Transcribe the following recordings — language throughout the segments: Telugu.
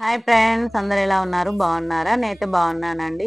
హాయ్ ఫ్రెండ్స్ అందరు ఎలా ఉన్నారు? బాగున్నారా? నేనైతే బాగున్నానండి.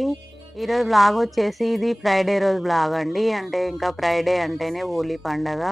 ఈరోజు బ్లాగ్ వచ్చేసి ఇది ఫ్రైడే రోజు బ్లాగ్ అండి. అంటే ఇంకా ఫ్రైడే అంటేనే హోలీ పండగ.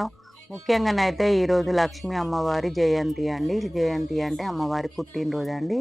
ముఖ్యంగానైతే ఈరోజు లక్ష్మీ అమ్మవారి జయంతి అండి. జయంతి అంటే అమ్మవారి పుట్టినరోజు అండి.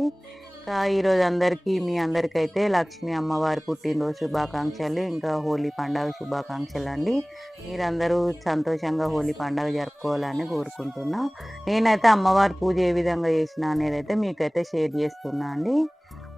ఈరోజు అందరికీ మీ అందరికైతే లక్ష్మీ అమ్మవారి పుట్టినరోజు శుభాకాంక్షలు ఇంకా హోలీ పండుగ శుభాకాంక్షలు అండి మీరందరూ సంతోషంగా హోలీ పండుగ జరుపుకోవాలని కోరుకుంటున్నా. నేనైతే అమ్మవారి పూజ ఏ విధంగా చేసిన అనేది అయితే మీకైతే షేర్ చేస్తున్నా అండి.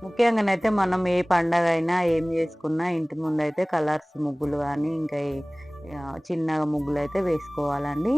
ముఖ్యంగానైతే మనం ఏ పండగ అయినా ఏం చేసుకున్నా ఇంటి ముందు అయితే కలర్స్ ముగ్గులు కానీ ఇంకా చిన్నగా ముగ్గులు అయితే వేసుకోవాలండి.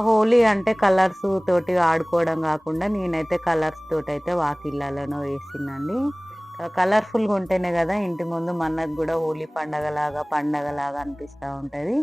హోలీ అంటే కలర్స్ తోటి ఆడుకోవడం కాకుండా నేనైతే కలర్స్ తోటి అయితే వాకిళ్ళలోనో వేసిందండి కలర్ఫుల్గా ఉంటేనే కదా ఇంటి ముందు మనకు కూడా హోలీ పండగలాగా పండగలాగా అనిపిస్తూ ఉంటుంది.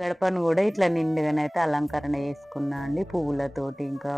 గడపను కూడా ఇట్లా నిండుగానైతే అలంకరణ చేసుకున్నా అండి పువ్వులతోటి ఇంకా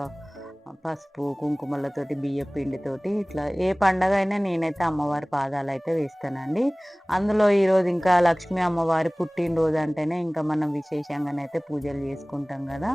పసుపు కుంకుమలతోటి బియ్య పిండితోటి ఇట్లా ఏ పండగ అయినా నేనైతే అమ్మవారి పాదాలు అయితే వేస్తానండి. అందులో ఈరోజు ఇంకా లక్ష్మీ అమ్మవారి పుట్టినరోజు అంటేనే ఇంకా మనం విశేషంగానైతే పూజలు చేసుకుంటాం కదా.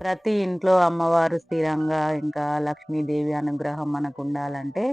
ప్రతి ఇంట్లో అమ్మవారు స్థిరంగా ఇంకా లక్ష్మీదేవి అనుగ్రహం మనకు ఉండాలంటే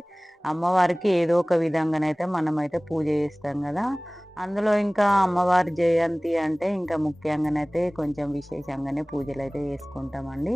అమ్మవారికి ఏదో ఒక విధంగానైతే మనమైతే పూజ చేస్తాం కదా. అందులో ఇంకా అమ్మవారి జయంతి అంటే ఇంకా ముఖ్యంగానైతే కొంచెం విశేషంగానే పూజలు అయితే చేసుకుంటామండి.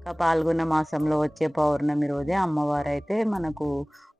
ఇంకా పాల్గొన్న మాసంలో వచ్చే పౌర్ణమి రోజే అమ్మవారు అయితే మనకు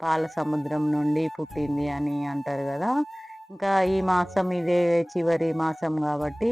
పాల సముద్రం నుండి పుట్టింది అని అంటారు కదా. ఇంకా ఈ మాసం ఇదే చివరి మాసం కాబట్టి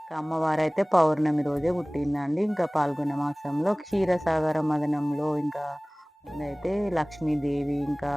ఇంకా అమ్మవారు అయితే పౌర్ణమి రోజే పుట్టిందండి. ఇంకా పాల్గొన మాసంలో క్షీరసాగర మదనంలో ఇంకా అయితే లక్ష్మీదేవి ఇంకా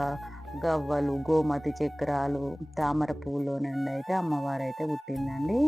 గవ్వలు గోమతి చక్రాలు తామర పువ్వులో నుండి అయితే అమ్మవారు అయితే పుట్టిందండి.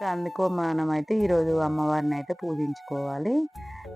అందుకో మనమైతే ఈరోజు అమ్మవారిని అయితే పూజించుకోవాలి.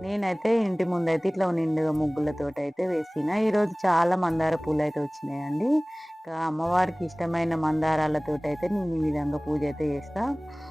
నేనైతే ఇంటి ముందు అయితే ఇట్లా నిండుగా ముగ్గులతోటి అయితే వేసిన ఈరోజు చాలా మందార పూలు అయితే వచ్చినాయండి. ఇంకా అమ్మవారికి ఇష్టమైన మందారాలతోటి అయితే నేను ఈ విధంగా పూజ అయితే చేస్తా.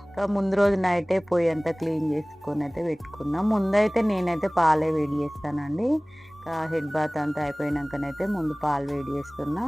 ఇంకా ముందు రోజు నైటే పోయి అంతా క్లీన్ చేసుకొని అయితే పెట్టుకున్నా. ముందైతే నేనైతే పాలే వేడి చేస్తానండి. ఇంకా హెడ్ బాత్ అంతా అయిపోయినాకనైతే ముందు పాలు వేడి చేస్తున్నా.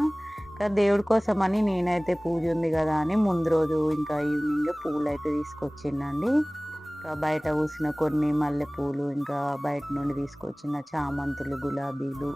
దేవుడి కోసం అని నేనైతే పూజ ఉంది కదా అని ముందు రోజు ఇంకా ఈవినింగ్ పూలు అయితే తీసుకొచ్చిండండి. ఇంకా బయట పూసిన కొన్ని మల్లెపూలు ఇంకా బయట నుండి తీసుకొచ్చిన చామంతులు గులాబీలు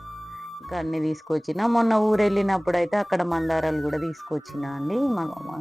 ఇంకా అన్ని తీసుకొచ్చిన. మొన్న ఊరు వెళ్ళినప్పుడు అయితే అక్కడ మందారాలు కూడా తీసుకొచ్చిన అండి.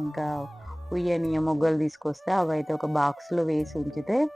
ఇంకా ఉయ్యని మొగ్గలు తీసుకొస్తే అవి అయితే ఒక బాక్స్లో వేసి ఉంచితే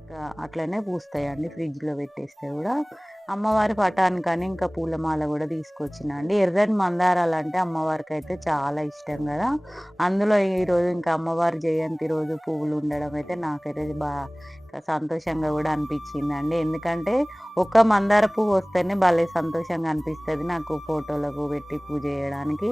ఇంకా అట్లనే పూస్తాయండి ఫ్రిడ్జ్లో పెట్టేస్తే కూడా. అమ్మవారి పటానికని ఇంకా పూలమాల కూడా తీసుకొచ్చిన అండి. ఎర్రని మందారాలు అంటే అమ్మవారికి అయితే చాలా ఇష్టం కదా. అందులో ఈరోజు ఇంకా అమ్మవారి జయంతి రోజు పువ్వులు ఉండడం అయితే నాకైతే బాగా సంతోషంగా కూడా అనిపించింది అండి. ఎందుకంటే ఒక మందార పువ్వు వస్తేనే భలే సంతోషంగా అనిపిస్తుంది నాకు ఫోటోలకు పెట్టి పూజ చేయడానికి.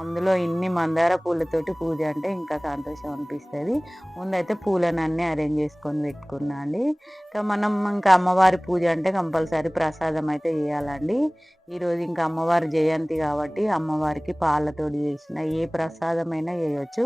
అందులో ఇన్ని మందార పూలతోటి పూజ అంటే ఇంకా సంతోషం అనిపిస్తుంది. ముందైతే పూలను అన్నీ అరేంజ్ చేసుకొని పెట్టుకున్నా అండి ఇంకా మనం ఇంకా అమ్మవారి పూజ అంటే కంపల్సరీ ప్రసాదం అయితే చేయాలండి. ఈరోజు ఇంకా అమ్మవారి జయంతి కాబట్టి అమ్మవారికి పాలతోటి చేసిన ఏ ప్రసాదమైనా చేయొచ్చు.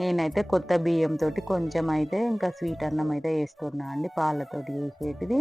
నేనైతే కొత్త బియ్యంతో కొంచెం అయితే ఇంకా స్వీట్ అన్నం అయితే వేస్తున్నా అండి పాలతోటి చేసేటిది.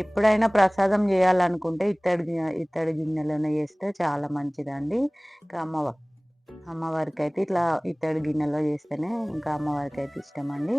ఎప్పుడైనా ప్రసాదం చేయాలనుకుంటే ఇత్తడి ఇత్తడి గిన్నెలోనే చేస్తే చాలా మంచిదండి. ఇంకా అమ్మవారి అమ్మవారికి అయితే ఇట్లా ఇత్తడి గిన్నెలో చేస్తేనే ఇంకా అమ్మవారికి అయితే ఇష్టం అండి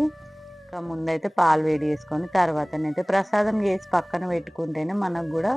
ఇంకా ముందైతే పాలు వేడి చేసుకొని తర్వాతనైతే ప్రసాదం చేసి పక్కన పెట్టుకుంటేనే మనకు కూడా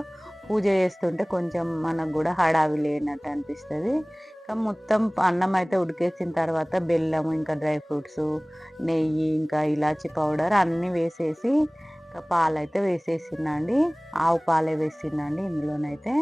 పూజ చేస్తుంటే కొంచెం మనకు కూడా హడావి లేనట్టు అనిపిస్తుంది. ఇంకా మొత్తం అన్నం అయితే ఉడికేసిన తర్వాత బెల్లం ఇంకా డ్రై ఫ్రూట్స్ నెయ్యి ఇంకా ఇలాచి పౌడర్ అన్నీ వేసేసి పాలు అయితే వేసేసిందండి. ఆవు పాలే వేసిందండి ఇందులోనైతే.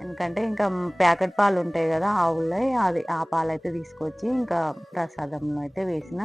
ఎందుకంటే ఇంకా ప్యాకెట్ పాలు ఉంటాయి కదా ఆవులే అది ఆ పాలు అయితే తీసుకొచ్చి ఇంకా ప్రసాదంలో అయితే వేసిన.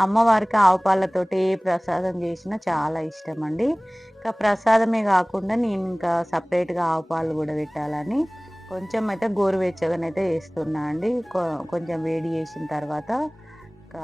అమ్మవారికి ఆవు పాలతోటి ఏ ప్రసాదం చేసినా చాలా ఇష్టం అండి ఇంకా ప్రసాదమే కాకుండా నేను ఇంకా సపరేట్గా ఆవు పాలు కూడా పెట్టాలని కొంచెం అయితే గోరువెచ్చగానైతే వేస్తున్నా అండి. కొ- కొంచెం వేడి చేసిన తర్వాత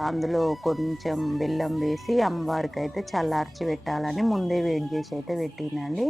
అందులో కొంచెం బెల్లం వేసి అమ్మవారికి అయితే చల్లార్చి పెట్టాలని ముందే వేడి చేసి అయితే పెట్టినండి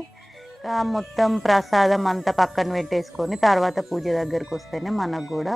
ఇంకా మొత్తం ప్రసాదం అంతా పక్కన పెట్టేసుకొని తర్వాత పూజ దగ్గరికి వస్తేనే మనకు కూడా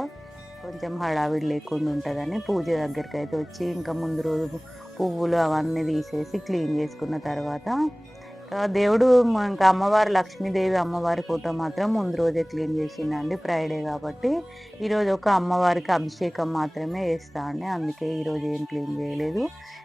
కొంచెం హడావిడి లేకుండా ఉంటుందని పూజ దగ్గరికి అయితే వచ్చి ఇంకా ముందు రోజు పువ్వులు అవన్నీ తీసేసి క్లీన్ చేసుకున్న తర్వాత దేవుడు ఇంకా అమ్మవారు లక్ష్మీదేవి అమ్మవారి ఫోటో మాత్రం ముందు రోజే క్లీన్ చేసిందండి ఫ్రైడే కాబట్టి. ఈరోజు ఒక అమ్మవారికి అభిషేకం మాత్రమే వేస్తా అండి అందుకే ఈరోజు ఏం క్లీన్ చేయలేదు.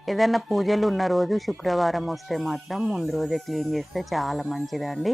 ఏదైనా పూజలు ఉన్న రోజు శుక్రవారం వస్తే మాత్రం ముందు రోజే క్లీన్ చేస్తే చాలా మంచిదండి.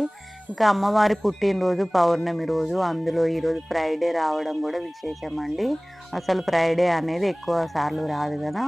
ఇంకా అమ్మవారి పుట్టినరోజు పౌర్ణమి రోజు అందులో ఈరోజు ఫ్రైడే రావడం కూడా విశేషం అండి అసలు ఫ్రైడే అనేది ఎక్కువ సార్లు రాదు కదా.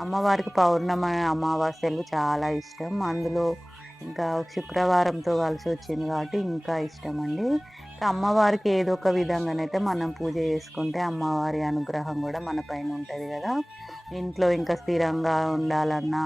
అమ్మవారికి పౌర్ణమి అమావాస్యలు చాలా ఇష్టం. అందులో ఇంకా శుక్రవారంతో కలిసి వచ్చింది కాబట్టి ఇంకా ఇష్టం అండి ఇంకా అమ్మవారికి ఏదో ఒక విధంగానైతే మనం పూజ చేసుకుంటే అమ్మవారి అనుగ్రహం కూడా మన పైన ఉంటుంది కదా. ఇంట్లో ఇంకా స్థిరంగా ఉండాలన్నా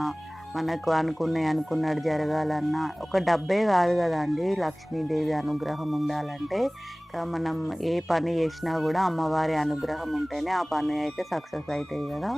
మనకు అనుకున్నాయి అనుకున్నట్టు జరగాలన్నా ఒక డబ్బే కాదు కదండి. లక్ష్మీదేవి అనుగ్రహం ఉండాలంటే ఇంకా మనం ఏ పని చేసినా కూడా అమ్మవారి అనుగ్రహం ఉంటేనే ఆ పని అయితే సక్సెస్ అవుతాయి కదా.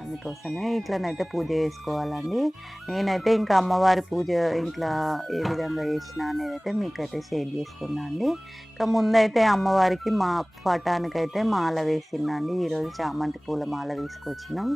అందుకోసమే ఇట్లనైతే పూజ చేసుకోవాలండి. నేనైతే ఇంకా అమ్మవారి పూజ ఇట్లా ఏ విధంగా చేసిన అనేది అయితే మీకైతే షేర్ చేస్తున్నా అండి. ఇంకా ముందైతే అమ్మవారికి మా పటానికైతే మాల వేసిందండి ఈరోజు చామంతి పూల మాల తీసుకొచ్చినాం.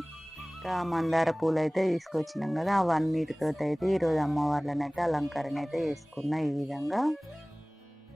ఇంకా మందార పూలు అయితే తీసుకొచ్చినాం కదా అవన్నిటితో అయితే ఈరోజు అమ్మవార్లను అయితే అలంకరణ అయితే చేసుకున్నా ఈ విధంగా.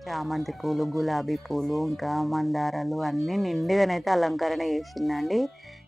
చామంతి పూలు గులాబీ పూలు ఇంకా మందారాలు అన్నీ నిండుగానైతే అలంకరణ చేసిందండి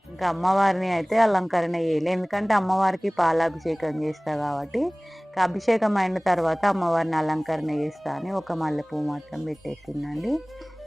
ఇంకా అమ్మవారిని అయితే అలంకరణ చేయలే. ఎందుకంటే అమ్మవారికి పాలాభిషేకం చేస్తా కాబట్టి ఇంకా అభిషేకం అయిన తర్వాత అమ్మవారిని అలంకరణ చేస్తా అని ఒక మల్లెపూ మాత్రం పెట్టేసిందండి.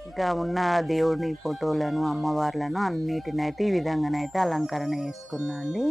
ఇంకా ఉన్న దేవుడి ఫోటోలను అమ్మవార్లను అన్నిటిని అయితే ఈ విధంగానైతే అలంకరణ చేసుకున్నా అండి.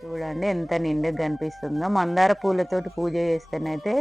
చూడండి ఎంత నిండుగా కనిపిస్తుందో. మందార పూలతోటి పూజ చేస్తేనైతే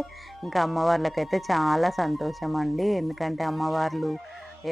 ఇంకా అమ్మవార్లకైతే చాలా సంతోషం అండి. ఎందుకంటే అమ్మవార్లు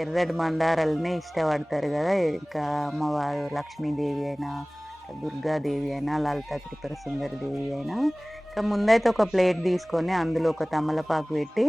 ఎర్రటి మందారాలనే ఇష్టపడతారు కదా. ఇంకా అమ్మవారు లక్ష్మీదేవి అయినా దుర్గాదేవి అయినా లలిత త్రిపుర సుందరి దేవి అయినా. ఇంకా ముందైతే ఒక ప్లేట్ తీసుకొని అందులో ఒక తమలపాకు పెట్టి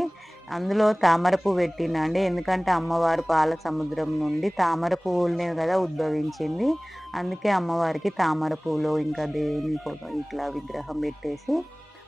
అందులో తామర పువ్వు పెట్టినండి ఎందుకంటే అమ్మవారు పాల సముద్రం నుండి తామర పువ్వులనే కదా ఉద్భవించింది. అందుకే అమ్మవారికి తామర పువ్వులో ఇంకా దేవుని ఇట్లా విగ్రహం పెట్టేసి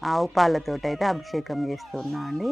ఆవు పాలతోటి అయితే అభిషేకం చేస్తున్నా అండి.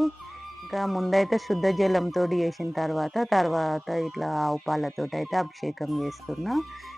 ఇంకా ముందైతే శుద్ధ జలంతో చేసిన తర్వాత తర్వాత ఇట్లా ఆవు పాలతోటి అయితే అభిషేకం చేస్తున్నా.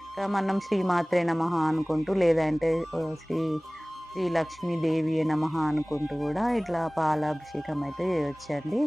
ఇంకా మనం శ్రీమాత్రే నమ అనుకుంటూ లేదంటే శ్రీ శ్రీ లక్ష్మీదేవి నమ అనుకుంటూ కూడా ఇట్లా పాల అభిషేకం అయితే చేయొచ్చండి.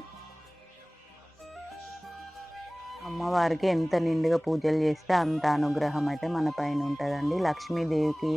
అమ్మవారికి ఎంత నిండుగా పూజలు చేస్తే అంత అనుగ్రహం అయితే మన పైన ఉంటుందండి. లక్ష్మీదేవికి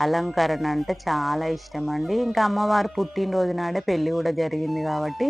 అలంకరణ అంటే చాలా ఇష్టం అండి. ఇంకా అమ్మవారు పుట్టినరోజు నాడే పెళ్ళి కూడా జరిగింది కాబట్టి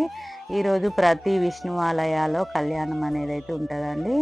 ఈరోజు ప్రతి విష్ణు కళ్యాణం అనేది అయితే ఉంటుందండి.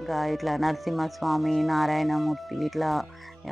ఇంకా ఇట్లా నరసింహస్వామి నారాయణమూర్తి ఇట్లా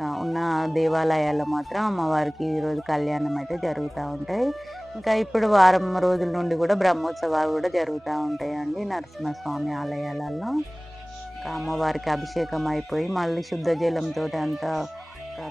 ఉన్న దేవాలయాల్లో మాత్రం అమ్మవారికి ఈరోజు కళ్యాణం అయితే జరుగుతూ ఉంటాయి. ఇంకా ఇప్పుడు వారం రోజుల నుండి కూడా బ్రహ్మోత్సవాలు కూడా జరుగుతూ ఉంటాయండి నరసింహస్వామి ఆలయాలలో ఇంకా అమ్మవారికి అభిషేకం అయిపోయి మళ్ళీ శుద్ధ జలంతో అంతా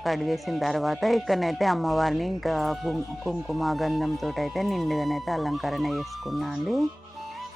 కడిగేసిన తర్వాత ఇక్కడనైతే అమ్మవారిని ఇంకా కుం- కుంకుమ గంధంతో అయితే నిండుగానైతే అలంకరణ చేసుకున్నా అండి.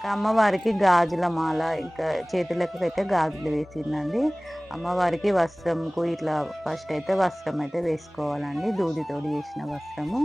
అమ్మవారికి గాజుల మాల ఇంకా చేతులకు అయితే గాజులు వేసిందండి. అమ్మవారికి వస్త్రంకు ఇట్లా ఫస్ట్ అయితే వస్త్రం అయితే వేసుకోవాలండి దూదితో చేసిన వస్త్రము.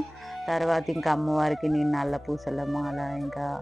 తర్వాత ఇంకా అమ్మవారికి నేను నల్ల పూసల మాల ఇంకా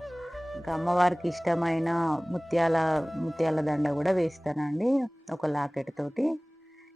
ఇంకా అమ్మవారికి ఇష్టమైన ముత్యాల ముత్యాల దండ కూడా వేస్తానండి ఒక లాకెట్ తోటి.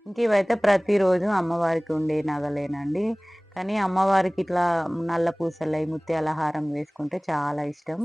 ఇంక ఇవైతే ప్రతిరోజు అమ్మవారికి ఉండే నగలేనండి. కానీ అమ్మవారికి ఇట్లా నల్ల పూసలై ముత్యాల హారం వేసుకుంటే చాలా ఇష్టం.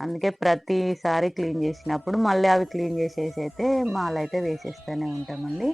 అందుకే ప్రతిసారి క్లీన్ చేసినప్పుడు మళ్ళీ అవి క్లీన్ చేసేసి అయితే మాల అయితే వేసేస్తూనే ఉంటామండి.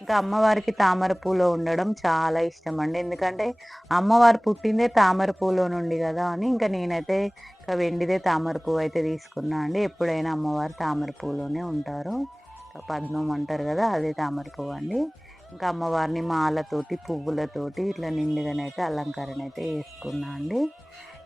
ఇంకా అమ్మవారికి తామర పూలో ఉండడం చాలా ఇష్టం అండి. ఎందుకంటే అమ్మవారు పుట్టిందే తామర పూలో నుండి కదా అని ఇంకా నేనైతే ఇంకా వెండిదే తామర పువ్వు అయితే తీసుకున్నా అండి. ఎప్పుడైనా అమ్మవారు తామర పూలోనే ఉంటారు. పద్మం అంటారు కదా అదే తామర పువ్వు అండి. ఇంకా అమ్మవారిని మాలతోటి పువ్వులతోటి ఇట్లా నిండుగానైతే అలంకరణ అయితే వేసుకున్నా అండి.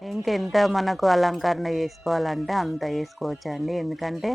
ఇంకెంత మనకు అలంకరణ చేసుకోవాలంటే అంత వేసుకోవచ్చు అండి ఎందుకంటే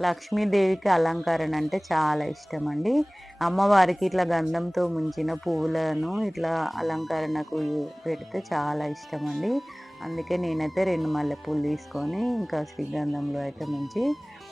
లక్ష్మీదేవికి అలంకరణ అంటే చాలా ఇష్టం అండి అమ్మవారికి ఇట్లా గంధంతో ముంచిన పువ్వులను ఇట్లా అలంకరణకు పెడితే చాలా ఇష్టం అండి అందుకే నేనైతే రెండు మల్లెపూలు తీసుకొని ఇంకా శ్రీగంధంలో అయితే ముంచి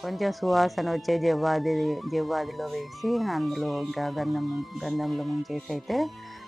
కొంచెం సువాసన వచ్చే జవ్వాది జవ్వాదిలో వేసి అందులో ఇంకా గంధం గంధంలో ముంచేసి అయితే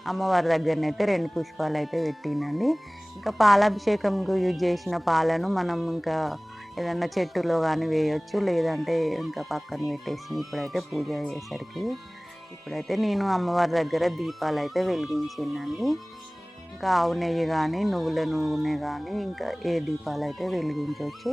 అమ్మవారి దగ్గరనైతే రెండు పుష్పాలు అయితే పెట్టినండి ఇంకా పాలాభిషేకంకు యూజ్ చేసిన పాలను మనం ఇంకా ఏదన్నా చెట్టులో కానీ వేయొచ్చు లేదంటే ఇంకా పక్కన పెట్టేసి ఇప్పుడైతే పూజ అయ్యేసరికి ఇప్పుడైతే నేను అమ్మవారి దగ్గర దీపాలు అయితే వెలిగించిందండి. ఇంకా ఆవు నెయ్యి కానీ నువ్వుల నూనె కానీ ఇంకా ఏ దీపాలు అయితే వెలిగించవచ్చు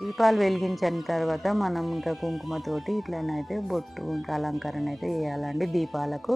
దీపాలు వెలిగించిన తర్వాత మనం ఇంకా కుంకుమతోటి ఇట్లనైతే బొట్టు ఇంకా అలంకరణ అయితే చేయాలండి దీపాలకు.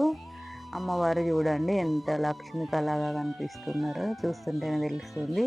అమ్మవారు చూడండి ఎంత లక్ష్మి కళగా కనిపిస్తున్నారో చూస్తుంటేనే తెలుస్తుంది.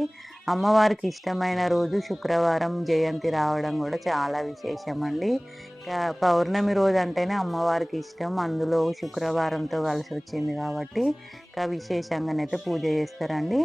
అమ్మవారికి ఇష్టమైన రోజు శుక్రవారం జయంతి రావడం కూడా చాలా విశేషం అండి పౌర్ణమి రోజు అంటేనే అమ్మవారికి ఇష్టం. అందులో శుక్రవారంతో కలిసి వచ్చింది కాబట్టి ఇంకా విశేషంగానైతే పూజ చేస్తారండి.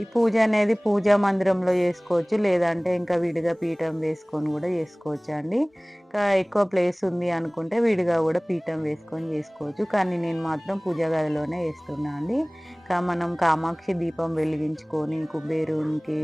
ఈ పూజ అనేది పూజా మందిరంలో చేసుకోవచ్చు లేదంటే ఇంకా విడిగా పీఠం వేసుకొని కూడా చేసుకోవచ్చు అండి. ఇంకా ఎక్కువ ప్లేస్ ఉంది అనుకుంటే విడిగా కూడా పీఠం వేసుకొని చేసుకోవచ్చు. కానీ నేను మాత్రం పూజ గదిలోనే వేస్తున్నా అండి. ఇంకా మనం కామాక్షి దీపం వెలిగించుకొని కుబేరునికి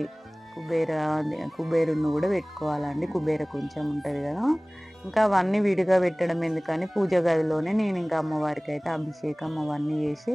కుబేర కుబేరుని కూడా పెట్టుకోవాలండి. కుబేర కొంచెం ఉంటుంది కదా. ఇంకా అవన్నీ విడిగా పెట్టడం ఎందుకని పూజ గదిలోనే నేను ఇంకా అమ్మవారికి అయితే అభిషేకం అవన్నీ చేసి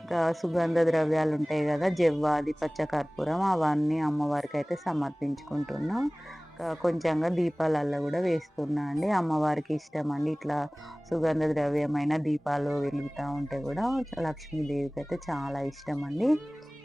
ఇంకా సుగంధ ద్రవ్యాలు ఉంటాయి కదా జవ్వాది పచ్చకర్పూరం అవన్నీ అమ్మవారికి అయితే సమర్పించుకుంటున్నాం కొంచెంగా దీపాలల్లో కూడా వేస్తున్నా అండి. అమ్మవారికి ఇష్టం అండి. ఇట్లా సుగంధ ద్రవ్యమైన దీపాలు వెలుగుతూ ఉంటే కూడా లక్ష్మీదేవికి అయితే చాలా ఇష్టం అండి.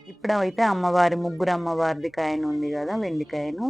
ఇప్పుడు అయితే అమ్మవారి ముగ్గురు అమ్మవారిది కాయన ఉంది కదా వెండి కాయను.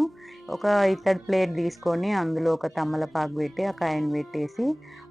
ఒక ఇత్తడి ప్లేట్ తీసుకొని అందులో ఒక తమలపాకు పెట్టి ఆ కాయను పెట్టేసి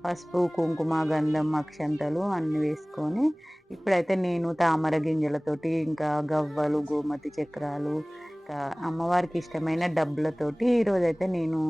పసుపు కుంకుమ గంధం అక్షంతలు అన్నీ వేసుకొని ఇప్పుడైతే నేను తామర గింజలతోటి ఇంకా గవ్వలు గోమతి చక్రాలు ఇంకా అమ్మవారికి ఇష్టమైన డబ్బులతోటి ఈరోజైతే నేను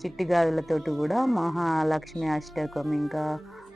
చిట్టి గాజులతోటి కూడా మహాలక్ష్మి అష్టకం ఇంకా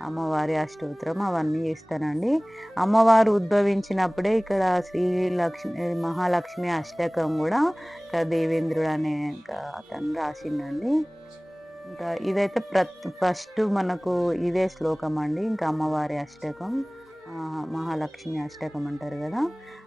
అమ్మవారి అష్టోత్తరం అవన్నీ చేస్తానండి. అమ్మవారు ఉద్భవించినప్పుడే ఇక్కడ శ్రీ లక్ష్మి మహాలక్ష్మి అష్టకం కూడా ఇక్కడ దేవేంద్రుడు అనే ఇంకా అతను రాసిండండి. ఇంకా ఇదైతే ప్ర ఫస్ట్ మనకు ఇదే శ్లోకం అండి. ఇంకా అమ్మవారి అష్టకం మహాలక్ష్మి అష్టకం అంటారు కదా.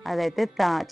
అదైతే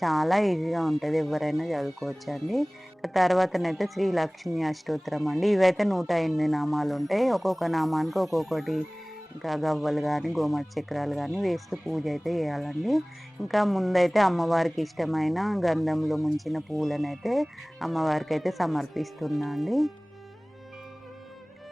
చాలా ఈజీగా ఉంటుంది. ఎవరైనా చదువుకోవచ్చు అండి తర్వాతనైతే శ్రీ లక్ష్మి అష్టోత్తరం అండి. ఇవైతే నూట ఎనిమిది నామాలు ఉంటాయి ఒక్కొక్క నామానికి ఒక్కొక్కటి ఇంకా గవ్వలు కానీ గోమతి చక్రాలు కానీ వేస్తూ పూజ అయితే చేయాలండి. ఇంకా ముందైతే అమ్మవారికి ఇష్టమైన గంధంలో ముంచిన పూలనైతే అమ్మవారికి అయితే సమర్పిస్తున్నా అండి.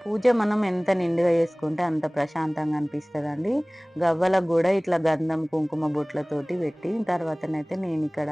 పూజ మనం ఎంత నిండుగా చేసుకుంటే అంత ప్రశాంతంగా అనిపిస్తుందండి. గవ్వలకు కూడా ఇట్లా గంధం కుంకుమ బొట్లతోటి పెట్టి తర్వాతనైతే నేను ఇక్కడ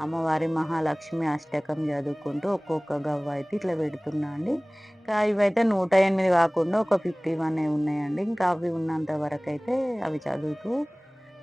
అమ్మవారి మహాలక్ష్మి అష్టకం చదువుకుంటూ ఒక్కొక్క గవ్వ అయితే ఇట్లా పెడుతున్నా అండి. ఇంకా ఇవైతే నూట ఎనిమిది కాకుండా ఒక ఫిఫ్టీ వన్ ఉన్నాయండి. ఇంకా అవి ఉన్నంత వరకు అయితే అవి చదువుతూ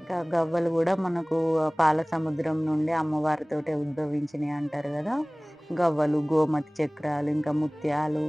ఇంకా గవ్వలు కూడా మనకు పాల సముద్రం నుండి అమ్మవారితోటే ఉద్భవించినాయి అంటారు కదా గవ్వలు గోమతి చక్రాలు ఇంకా ముత్యాలు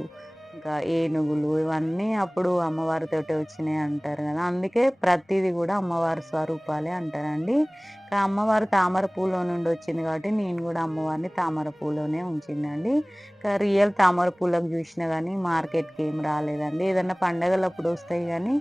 ఇంకా ఏనుగులు ఇవన్నీ అప్పుడు అమ్మవారితోటి వచ్చినాయి అంటారు కదా. అందుకే ప్రతిదీ కూడా అమ్మవారి స్వరూపాలే అంటారండి. ఇంకా అమ్మవారు తామర పూలో నుండి వచ్చింది కాబట్టి నేను కూడా అమ్మవారిని తామర పూలోనే ఉంచిందండి. ఇంకా రియల్ తామర పూలకు చూసినా కానీ మార్కెట్కి ఏం రాలేదండి. ఏదన్నా పండగలప్పుడు వస్తాయి కానీ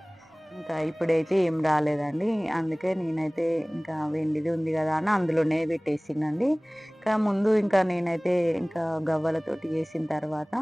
ఇంకా ఇప్పుడైతే ఏం రాలేదండి. అందుకే నేనైతే ఇంకా వెండిది ఉంది కదా అని అందులోనే పెట్టేసిందండి. ఇంకా ముందు ఇంకా నేనైతే ఇంకా గవ్వలతోటి చేసిన తర్వాత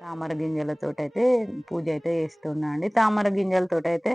తామర గింజలతో అయితే పూజ అయితే చేస్తున్నా అండి. తామర గింజలతో అయితే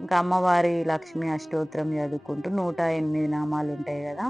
ఇంకా అమ్మవారి లక్ష్మి అష్టోత్తరం చదువుకుంటూ నూట ఎనిమిది నామాలు ఉంటాయి కదా.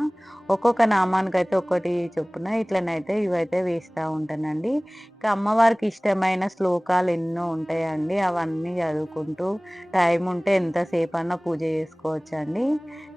ఒక్కొక్క నామానికి అయితే ఒక్కటి చొప్పున ఇట్లనైతే ఇవైతే వేస్తూ ఉంటానండి. ఇంకా అమ్మవారికి ఇష్టమైన శ్లోకాలు ఎన్నో ఉంటాయండి. అవన్నీ చదువుకుంటూ టైం ఉంటే ఎంతసేపు అన్నా పూజ చేసుకోవచ్చు అండి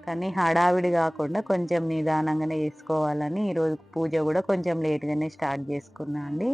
కానీ హడావిడి కాకుండా కొంచెం నిదానంగానే చేసుకోవాలని ఈరోజు పూజ కూడా కొంచెం లేట్గానే స్టార్ట్ చేసుకున్నా అండి.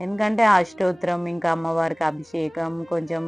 ఎందుకంటే అష్టోత్తరం ఇంకా అమ్మవారికి అభిషేకం కొంచెం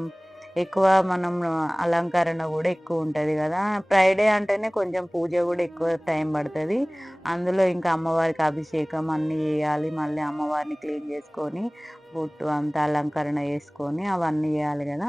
ఎక్కువ మనం అలంకరణ కూడా ఎక్కువ ఉంటుంది కదా. ఫ్రైడే అంటేనే కొంచెం పూజ కూడా ఎక్కువ టైం పడుతుంది. అందులో ఇంకా అమ్మవారికి అభిషేకం అన్నీ చేయాలి. మళ్ళీ అమ్మవారిని క్లీన్ చేసుకొని బొట్టు అంతా అలంకరణ చేసుకొని అవన్నీ చేయాలి కదా.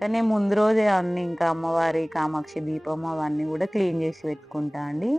కానీ ముందు రోజే అన్నీ ఇంకా అమ్మవారి కామాక్షి దీపం అవన్నీ కూడా క్లీన్ చేసి పెట్టుకుంటా అండి.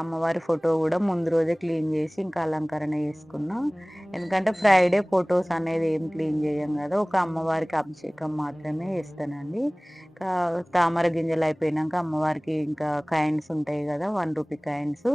అమ్మవారి ఫోటో కూడా ముందు రోజే క్లీన్ చేసి ఇంకా అలంకరణ చేసుకున్నాం. ఎందుకంటే ఫ్రైడే ఫొటోస్ అనేది ఏం క్లీన్ చేయం కదా. ఒక అమ్మవారికి అభిషేకం మాత్రమే చేస్తానండి. ఇంకా తామర గింజలు అయిపోయినాక అమ్మవారికి ఇంకా కాయిన్స్ ఉంటాయి కదా one rupee coins.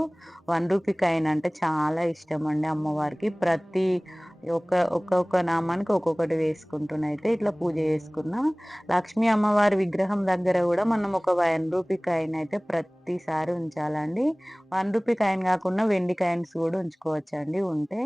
One rupee coin అంటే చాలా ఇష్టం అండి అమ్మవారికి. ప్రతి ఒక ఒక్కొక్క నామానికి ఒక్కొక్కటి వేసుకుంటున్నైతే ఇట్లా పూజ చేసుకున్నా. లక్ష్మీ అమ్మవారి విగ్రహం దగ్గర కూడా మనం ఒక వన్ రూపీ కాయిన్ అయితే ప్రతిసారి ఉంచాలండి. వన్ రూపీ కాయిన్ కాకుండా వెండి కాయిన్స్ కూడా ఉంచుకోవచ్చండి. ఉంటే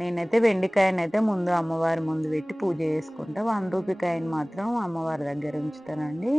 నేనైతే వెండికాయనైతే అయితే ముందు అమ్మవారి ముందు పెట్టి పూజ చేసుకుంటా. వన్ రూపీకాయని మాత్రం అమ్మవారి దగ్గర ఉంచుతానండి.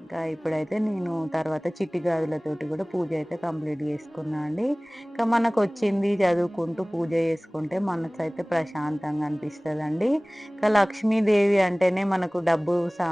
ఇంకా ఇప్పుడైతే నేను తర్వాత చిట్టి గాజులతోటి కూడా పూజ అయితే కంప్లీట్ చేసుకున్నా అండి. ఇంకా మనకు వచ్చింది చదువుకుంటూ పూజ చేసుకుంటే మనసు అయితే ప్రశాంతంగా అనిపిస్తుందండి. ఇంకా లక్ష్మీదేవి అంటేనే మనకు డబ్బు సా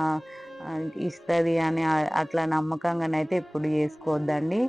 ఇస్తుంది అని అట్లా నమ్మకంగానైతే ఎప్పుడు చేసుకోవద్దండి.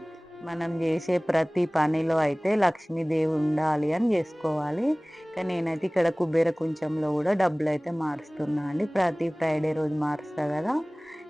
మనం చేసే ప్రతి పనిలో అయితే లక్ష్మీదేవి ఉండాలి అని చేసుకోవాలి. కానీ నేనైతే ఇక్కడ కుబేర కుంచంలో కూడా డబ్బులు అయితే మారుస్తున్నా అండి. ప్రతి ఫ్రైడే రోజు మారుస్తా కదా.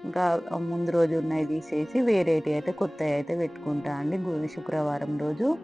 ఇంకా ముందు రోజు ఉన్నాయి తీసేసి వేరేటి అయితే కొత్తవి అయితే పెట్టుకుంటా అండి. శుక్రవారం రోజు.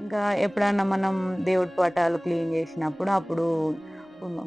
ఇంకా ఎప్పుడన్నా మనం దేవుడి పటాలు క్లీన్ చేసినప్పుడు అప్పుడు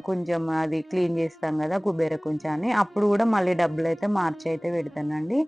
కొంచెం అది క్లీన్ చేస్తాం కదా కుబేర కుంచాన్ని అప్పుడు కూడా మళ్ళీ డబ్బులు అయితే మార్చి అయితే పెడతానండి.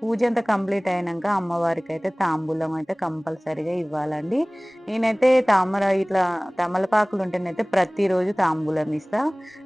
పూజ అంతా కంప్లీట్ అయినాక అమ్మవారికి అయితే తాంబూలం అయితే కంపల్సరీగా ఇవ్వాలండి. నేనైతే తామర ఇట్లా తమలపాకులు ఉంటేనైతే ప్రతిరోజు తాంబూలం ఇస్తా.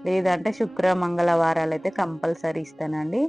లేదంటే శుక్ర మంగళవారాలు అయితే కంపల్సరీ ఇస్తానండి.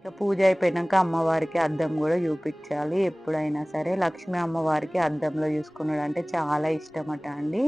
ఇక పూజ అయిపోయినాక అమ్మవారికి అద్దం కూడా చూపించాలి. ఎప్పుడైనా సరే లక్ష్మి అమ్మవారికి అద్దంలో చూసుకున్నాడు అంటే చాలా ఇష్టమట అండి.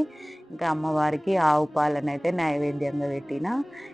ఇంకా అమ్మవారికి ఆవు పాలన అయితే నైవేద్యంగా పెట్టిన.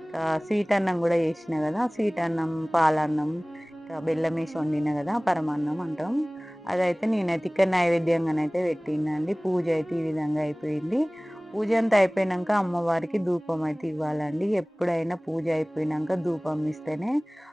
ఇంకా స్వీట్ అన్నం కూడా చేసిన కదా స్వీట్ అన్నం పాలన్నం ఇంకా బెల్లం వేసి వండిన కదా పరమాన్నం అంటాం. అదైతే నేనైతే ఇక్కడ నైవేద్యంగానైతే పెట్టినండి పూజ అయితే ఈ విధంగా అయిపోయింది. పూజ అంతా అయిపోయినాక అమ్మవారికి ధూపం అయితే ఇవ్వాలండి. ఎప్పుడైనా పూజ అయిపోయినాక ధూపం ఇస్తేనే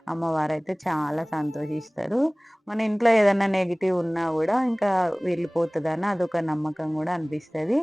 అమ్మవారు అయితే చాలా సంతోషిస్తారు. మన ఇంట్లో ఏదైనా నెగిటివ్ ఉన్నా కూడా ఇంకా వెళ్ళిపోతుందని అదొక నమ్మకం కూడా అనిపిస్తుంది.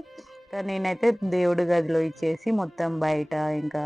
నేనైతే దేవుడి గదిలో ఇచ్చేసి మొత్తం బయట ఇంకా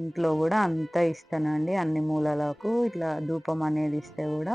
ఇంట్లో కూడా అంతా ఇస్తానండి. అన్ని మూలలకు ఇట్లా ధూపం అనేది ఇస్తే కూడా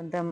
కొంచెం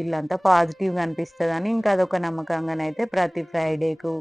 ఇల్లంతా పాజిటివ్గా అనిపిస్తుంది అని ఇంకా అదొక నమ్మకంగానైతే ప్రతి ఫ్రైడేకు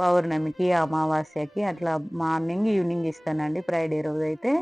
పౌర్ణమికి అమావాస్యకి అట్లా మార్నింగ్ ఈవినింగ్ ఇస్తానండి ఫ్రైడే రోజు అయితే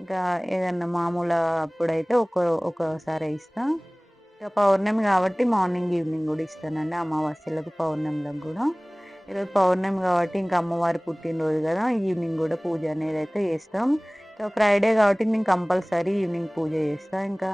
ఇంకా ఏదన్నా మామూలు అప్పుడైతే ఒక ఒకసారి ఇస్తా. ఇంకా పౌర్ణమి కాబట్టి మార్నింగ్ ఈవినింగ్ కూడా ఇస్తానండి అమావాస్యలకు పౌర్ణమిలకు కూడా. ఈరోజు పౌర్ణమి కాబట్టి ఇంకా అమ్మవారి పుట్టినరోజు కదా ఈవినింగ్ కూడా పూజ అనేది అయితే చేస్తాం. ఇంకా ఫ్రైడే కాబట్టి నేను కంపల్సరీ ఈవినింగ్ పూజ చేస్తాను ఇంకా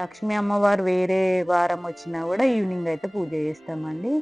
లక్ష్మీ అమ్మవారు వేరే వారం వచ్చినా కూడా ఈవినింగ్ అయితే పూజ చేస్తామండి.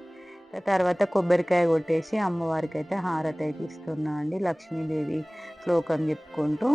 తర్వాత కొబ్బరికాయ కొట్టేసి అమ్మవారికి అయితే హారతి అయితే ఇస్తున్నా అండి లక్ష్మీదేవి శ్లోకం చెప్పుకుంటూ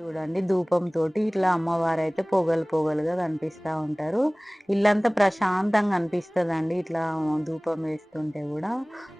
చూడండి ధూపంతో ఇట్లా అమ్మవారు అయితే పొగలు పొగలుగా కనిపిస్తూ ఉంటారు. ఇల్లంతా ప్రశాంతంగా అనిపిస్తుందండి ఇట్లా ధూపం వేస్తుంటే కూడా.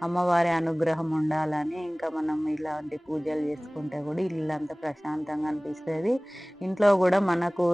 అమ్మవారి అనుగ్రహం ఉండాలని ఇంకా మనం ఇలాంటి పూజలు చేసుకుంటే కూడా ఇల్లంతా ప్రశాంతంగా అనిపిస్తుంది. ఇంట్లో కూడా మనకు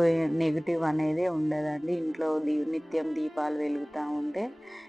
నెగిటివ్ అనేది ఉండదండి. ఇంట్లో నిత్యం దీపాలు వెలుగుతూ ఉంటే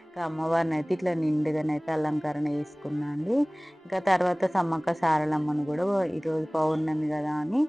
ఇంకా అమ్మవారిని అయితే ఇట్లా నిండుగానైతే అలంకరణ చేసుకున్నాను అండి. ఇంకా తర్వాత సమ్మక్క సారలమ్మను కూడా ఈరోజు పౌర్ణమి కదా అని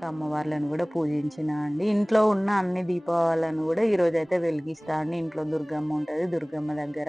ఇంకా అమ్మవార్లను కూడా పూజించిన అండి. ఇంట్లో ఉన్న అన్ని దీపావళిలను కూడా ఈరోజు అయితే వెలిగిస్తా అండి. ఇంట్లో దుర్గమ్మ ఉంటుంది దుర్గమ్మ దగ్గర.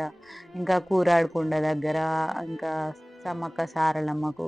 ఇంకా కూరాడుకుండ దగ్గర ఇంకా సమ్మక్క సారలమ్మకు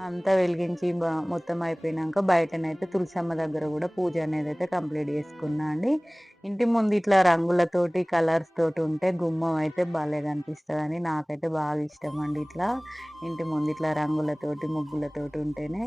అంతా వెలిగించి మొత్తం అయిపోయినాక బయటనైతే తులసమ్మ దగ్గర కూడా పూజ అనేది అయితే కంప్లీట్ చేసుకున్నా అండి. ఇంటి ముందు ఇట్లా రంగులతోటి కలర్స్ తోటి ఉంటే గుమ్మం అయితే బాగా కనిపిస్తుందని నాకైతే బాగా ఇష్టం అండి ఇట్లా. ఇంటి ముందు ఇట్లా రంగులతోటి ముగ్గులతోటి ఉంటేనే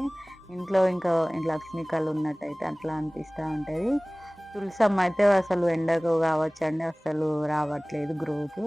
ఇంట్లో ఇంకా లక్ష్మీ కళ ఉన్నట్టయితే అట్లా అనిపిస్తూ ఉంటుంది. తులసమ్మ అయితే అసలు ఎండకు కావచ్చు అండి అసలు రావట్లేదు గ్రోత్.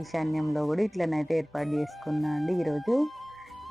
ఈశాన్యంలో కూడా ఇట్లనైతే ఏర్పాటు చేసుకున్నా అండి ఈరోజు.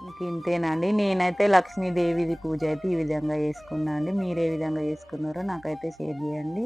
ఇంక ఇంతేనండి నేనైతే లక్ష్మీదేవిది పూజ అయితే ఈ విధంగా చేసుకున్నా అండి. మీరు ఏ విధంగా చేసుకున్నారో నాకైతే షేర్ చేయండి.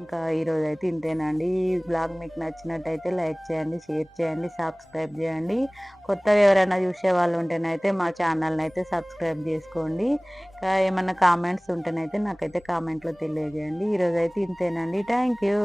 ఇంకా ఈరోజు అయితే ఇంతేనండి ఈ బ్లాగ్ మీకు నచ్చినట్టయితే లైక్ చేయండి షేర్ చేయండి సబ్స్క్రైబ్ చేయండి. కొత్తగా ఎవరైనా చూసే వాళ్ళు ఉంటేనైతే మా ఛానల్ని అయితే సబ్స్క్రైబ్ చేసుకోండి. ఇంకా ఏమైనా కామెంట్స్ ఉంటేనైతే నాకైతే కామెంట్లో తెలియజేయండి. ఈరోజు అయితే ఇంతేనండి థ్యాంక్ యూ.